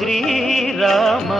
శ్రీరామ.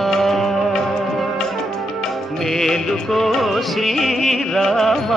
మేలుకో శ్రీరామ.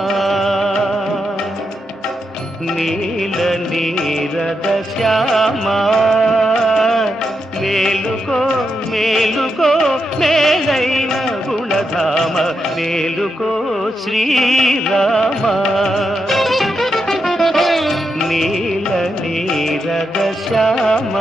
నీల నీరద శ్యామ. మేలుకో మేలుకో మేలైన గుణధామ. మేలుకో శ్రీరామ. నీల నీరద శ్యామ.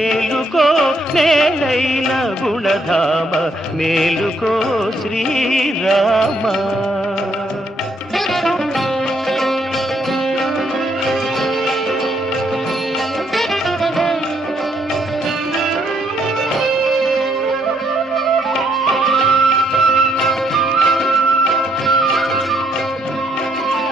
మేలుకో మేలైన గుణధామ మేలుకో శ్రీరామ.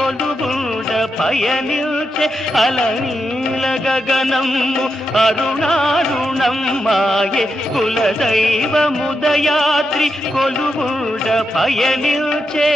గొలుగుండ పయనిల్చే అలనీల గగనము అరుణారుణమ్మాయే కులదైవముదయాత్రి కొలుగుండ పయనిల్చే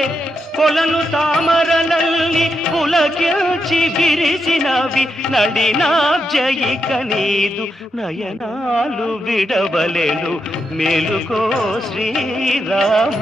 ಕೊಲನು ತಾಮರನಲ್ಲಿ ಪುಲಕೆಚ್ಚಿ ಬಿರಿಸಿನವಿ ನಡಿನಾಬ್ಜಯಿಕ ನೀದು ನಯನಾಲು ಬಿಡಬಲೆನು ಮೇಲುಕೋ ಶ್ರೀರಾಮ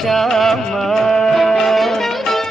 శ్యామ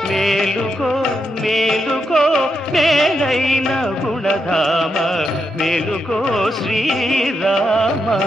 మేలుకో మేలుకో మేలైన గుణధామ. మేలుకో శ్రీరామా.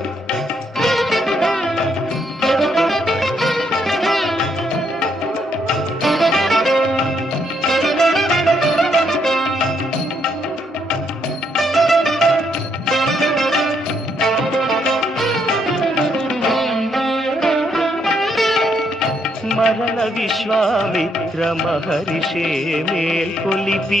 విశ్వామిత్రమహర్షే మేల్కొలిపి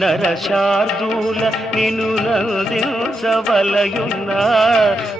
నరశార్దూల నిను నందించవలయున్న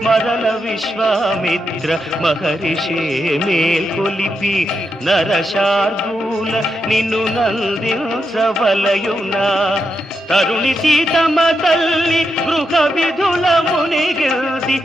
మరల విశ్వామిత్ర మహర్షే మేల్కొలిపి నరశార్దూల నిన్ను నందించవలయున్న తరుణి సీతమ తల్లి గృహ విధుల మునిగిల్ది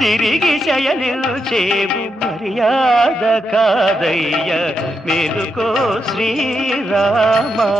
తిరిగి శయనిల్చేవు మర్యాద కాదయ్య. మేలుకో శ్రీరామా.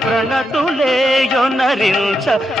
ప్రణతులేయొనరించ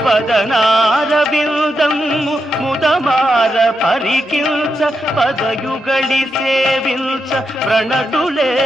పదనార బిందము ముదమార పరికించ పదయుగళి సేవించ ప్రణతులేయొనరించ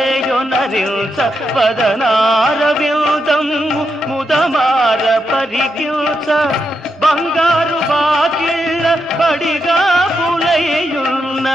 పదనార బిందము ముదమార పరికించ బంగారు బాకిళ్ళ పడిగా పులయ్యున్న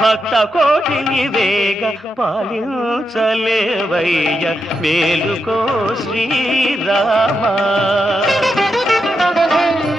భక్త కోటిని వేగ పాలించలేవయ్య మేలుకో శ్రీరామ.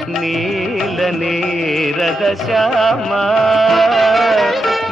నీల నీరద శ్యామ.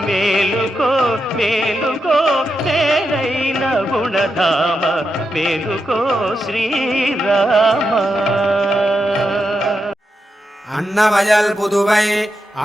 మేలుకో మేలుకో మేలైన గుణధామ. మేలుకో శ్రీరామ. அன்னவயல் புதுவை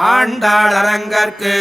ஆண்டாளரங்கற்கு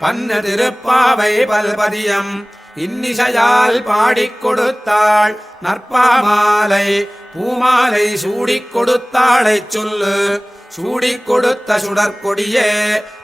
பன்னு திருப்பாவை பல்பதியம். இன்னிசையால் பாடிக் கொடுத்தாள் நற்பாமாலை பூமாலை சூடிக் கொடுத்தாளைச் சொல்லு. சூடிக் கொடுத்த சுடற்கொடியே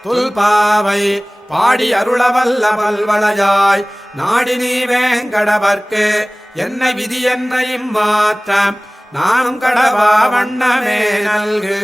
துல்பாவை பாடி அருளவல்ல பல்வளையாய். நாடினி வேங்கடவர்க்கு என்ன விதி என்னையும் மாற்றம் நானும் கடவா வண்ணமே நல்கு.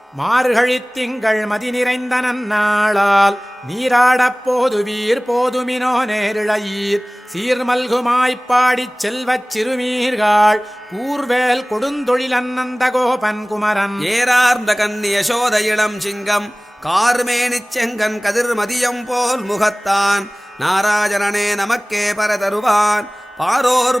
மார்கழித்திங்கள் மதி நிறைந்த நன்னாளால் நீராடப் போதுவீர் போதுமினோ நேரிழையீர். சீர்மல்குமாய்ப்பாடிச் செல்வச் சிறுமீர்காள் கூர்வேல் கொடுந்தொழிலன்னந்த கோபன் குமரன். ஏறார்ந்த கண்ணி யசோத இளம் சிங்கம் கார்மேனிச் செங்கன் கதிர் மதியம் போல் முகத்தான். நாராயணனே நமக்கே பரதருவான் பாரோர்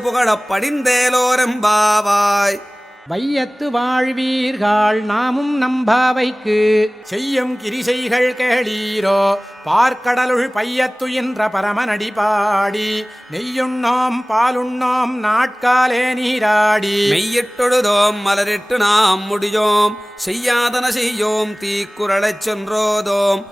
புகழப் படிந்தேலோரெம்பாவாய் வையத்து வாழ்வீர்கள் நாமும் நம்பாவைக்கு செய்யும் கிரிசைகள் கேளீரோ பார்க்கடலுள் பையத்துயின்ற பரமனடி பாடி. நெய்யுண்ணோம் பாலுண்ணோம் நாட்காலே நீராடி. மெய்யிட்டொழுதோம் மலரிட்டு நாம் முடியோம். செய்யாதன செய்யோம் தீக்குறளைச் சென்றோதோம்.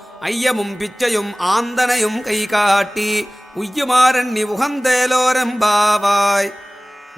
ஐயமும் பிச்சையும் ஆந்தனையும் கை காட்டி உய்யுமாறண்ணி உகந்தேலோரெம்பாவாய்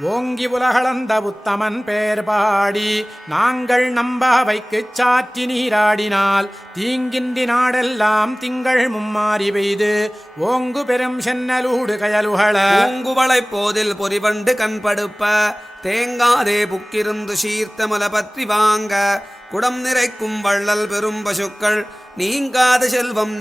ஓங்கி உலகளந்த உத்தமன் பேர் பாடி நாங்கள் நம்பாவைக்குச் சாற்றி நீராடினால் தீங்கின்றி நாடெல்லாம் திங்கள் மும்மாறி பெய்து ஓங்கு பெரும் சென்னலூடு கயலுகள. பூங்குவளைப் போதில் பொறிவண்டு கண்படுப்ப தேங்காதே புக்கிருந்து சீர்த்தமல பற்றி வாங்க குடம் நிறைக்கும் வள்ளல் பெரும் பசுக்கள் நீங்காத செல்வம்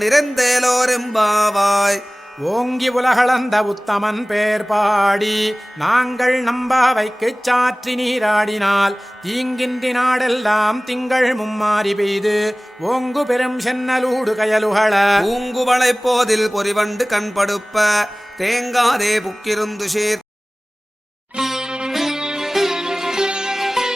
நிறைந்தேலோரெம்பாவாய் ஓங்கி உலகளந்த உத்தமன் பேர் பாடி. நாங்கள் நம்பாவைக்குச் சாற்றி நீராடினால் தீங்கின்றி நாடெல்லாம் திங்கள் மும்மாறி பெய்து. ஓங்கு பெரும் சென்னலூடு கயலுகள. பூங்குவளைப் போதில் பொறிவண்டு கண்படுப்ப. தேங்காதே புக்கிருந்து சேர்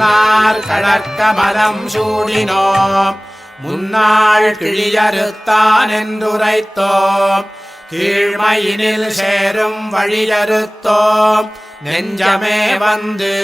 சொன்னார் கழற்கமலம் சூடினோம். முன்னாள் கிழியறுத்தான் என்றுரைத்தோம். கீழ்மையினில் சேரும் வழியறுத்தோம். நெஞ்சமே வந்து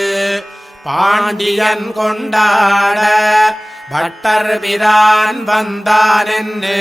பாண்டியன் கொண்டாட பட்டர் பிரான் வந்தான் என்று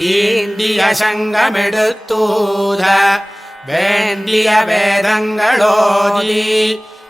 ஈண்டிய சங்கமெடுத்தூத வேண்டிய வேதங்களோதி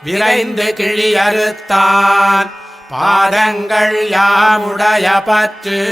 விரைந்து கிழியறுத்தான் பாதங்கள் யாமுடைய பற்று.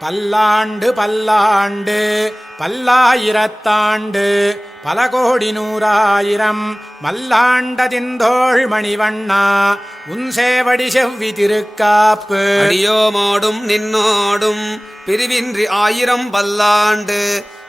பல்லாண்டு பல்லாண்டு பல்லாயிரத்தாண்டு பல கோடி நூறாயிரம் மல்லாண்டதிந்தோள் மணிவண்ணா உன் சேவடி செவ்வி திருக்காப்பு. அடியோமோடும் நின்னோடும் பிரிவின்றி ஆயிரம் பல்லாண்டு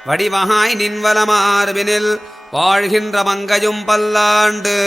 வடிவகாய் நின்வலமார்பினில் வாழ்கின்ற மங்கையும் பல்லாண்டு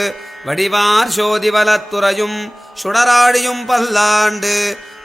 வடிவார் சோதிவலத்துறையும் சுடராடியும் பல்லாண்டு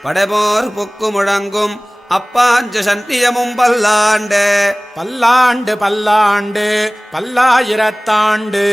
படைபோர் புக்கு முழங்கும் அப்பாஞ்ச சண்டியமும் பல்லாண்டு. பல்லாண்டு பல்லாண்டு பல்லாயிரத்தாண்டு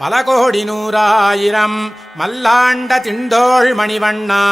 பல கோடி நூறாயிரம் மல்லாண்ட திண்டோள் மணிவண்ணா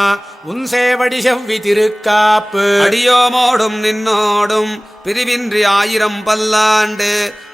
உன் சேவடி செவ்வி திருக்காப்பு. அடியோமோடும் நின்னோடும் பிரிவின்றி ஆயிரம் பல்லாண்டு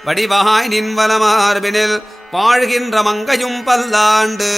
வடிவாய் நின்வலமார்பினில் வாழ்கின்ற மங்கையும் பல்லாண்டு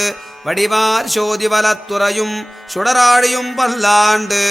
வடிவார் சோதிவலத்துறையும் சுடராழியும் பல்லாண்டு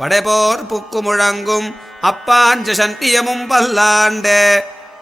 படைபோர் புக்கு முழங்கும் அப்பாஞ்ச சண்டியமும் பல்லாண்டு.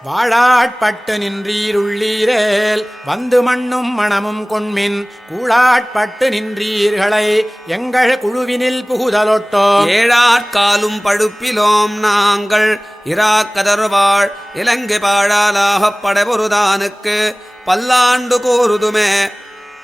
வாழாட்பட்டு நின்றீருள்ளீரேல் வந்து மண்ணும் மணமும் கொண்மின். கூழாட்பட்டு நின்றீர்களை எங்கள் குழுவினில் புகுதலொட்டோ ஏழாட்காலும் படுப்பிலோம் நாங்கள். இராக்கதர்வாள் இலங்கை பாழாலாகப் படைபொருதானுக்கு பல்லாண்டு கூறுதுமே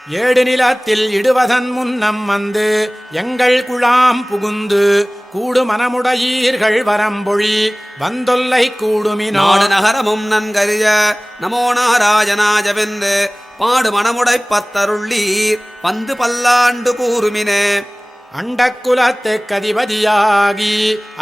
ஏடு நிலத்தில் இடுவதன் முன்னம் வந்து எங்கள் குழாம் புகுந்து கூடு மனமுடையீர்கள் வரம்பொழி வந்தொல்லை கூடுமினோ. நாடு நகரமும் நன்கறிய நமோ நாராயணாஜவென்று பாடு மணமுடை பத்தருள்ளீர் வந்து பல்லாண்டு கூறுமினே. அண்டக்குலத்து கதிபதியாகி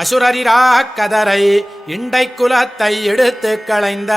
அசுரரிராக் கதரை இண்டை குலத்தை எடுத்து களைந்த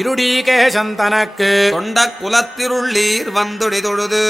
இருடீகேசன் தனக்கு. தொண்ட குலத்திருள்ளீர் வந்துடி தொழுது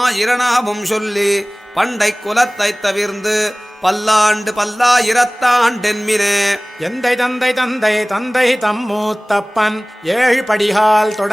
ஆயிரனாவும் சொல்லி பண்டை குலத்தை தவிர்ந்து பல்லாண்டு பல்லாயிரத்தாண்டென்மினே எந்தை தந்தை தந்தை தந்தை தம்மூத்தப்பன் ஏழு படிகால் தொட